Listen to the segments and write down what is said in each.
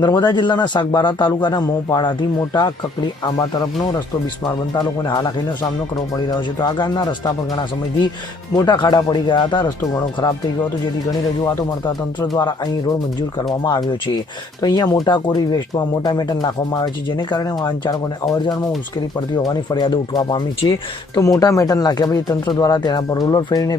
નર્મદા જિલ્લાના સાગબારા તાલુકાના મોપાડાથી મોટા કકડી આંબા તરફનો રસ્તો બિસ્માર બનતા લોકોને હાલાકીનો સામનો કરવો પડી રહ્યો છે. તો આ ગામના રસ્તા પર ઘણા સમયથી મોટા ખાડા પડી ગયા હતા. રસ્તો ઘણો ખરાબ થઈ ગયો હતો, જેથી ઘણી રજૂઆતો મળતા તંત્ર દ્વારા અહીં રોડ મંજૂર કરવામાં આવ્યો છે. તો અહીંયા મોટા કોરી વેસ્ટમાં મોટા મેટલ નાખવામાં આવે છે, જેને કારણે વાહન ચાલકોને અવરજવરમાં મુશ્કેલી પડતી હોવાની ફરિયાદો ઉઠવા પામી છે. તો મોટા મેટલ નાખ્યા પછી તંત્ર દ્વારા તેના પર રોલર ફેરીને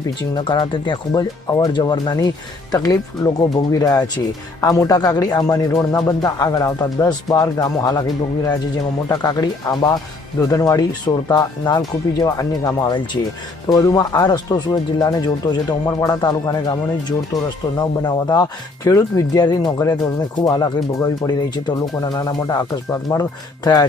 પિચિંગ ન કરાતે ત્યાં ખૂબ જ અવર જવરનાની તકલીફ લોકો ભોગવી રહ્યા છે. આ મોટા કાકડી આંબાની રોડ ન બનતા આગળ આવતા દસ બાર ગામો હાલાકી ભોગવી રહ્યા છે જેમાં મોટા કાકડી આંબા દોધનવાડી, સોરતા, નાલખુપી જેવા અન્ય ગામો આવેલ છે. તો વધુમાં આ રસ્તો સુરત જિલ્લાને જોડતો છે. તો ઉમરપાડા તાલુકાના ગામોને જોડતો રસ્તો ન બનાવતા ખેડૂત વિદ્યાર્થી નોકરિયાત ખૂબ હાલાકી ભોગવવી પડી રહી છે. તો લોકોના નાના મોટા અકસ્માત પણ થયા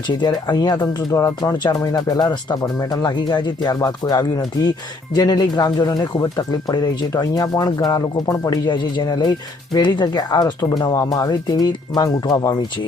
છે. ત્યારે અહીંયા તંત્ર દ્વારા ત્રણ ચાર મહિના પહેલાં રસ્તા પર મેટલ નાખી ગયા છે. ત્યારબાદ કોઈ આવ્યું નથી, જેને લઈ ગ્રામજનોને ખૂબ જ તકલીફ પડી રહી છે. તો અહીંયા પણ ઘણા લોકો પણ પડી જાય છે, જેને લઈ વહેલી તકે આ રસ્તો બનાવવામાં આવે તેવી માંગ ઉઠવા પામી છે.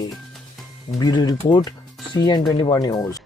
Bureau report, CN twenty four news.